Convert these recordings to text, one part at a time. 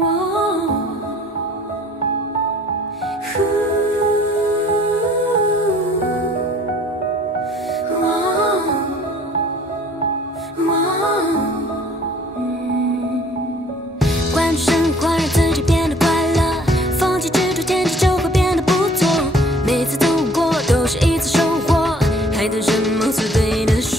我。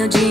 caminho de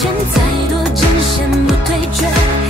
再多艰险不退却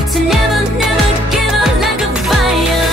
，So never never give up like a fire。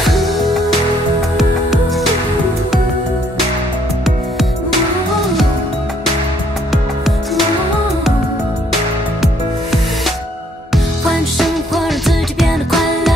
换种生活，让自己变得快乐。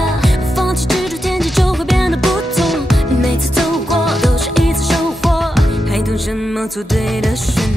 放弃执着，天气就会变得不同。每次走过都是一次收获，还等什么？做对的事。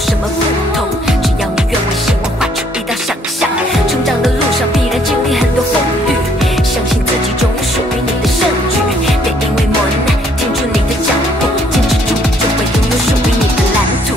什么不同，只要你愿为希望画出一道想象，成长的路上必然经历很多风雨，相信自己终有属于你的胜局，别因为磨难停住你的脚步，坚持住就会拥有属于你的蓝图。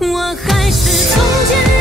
我还是从前。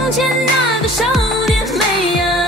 从前那个少年，美呀。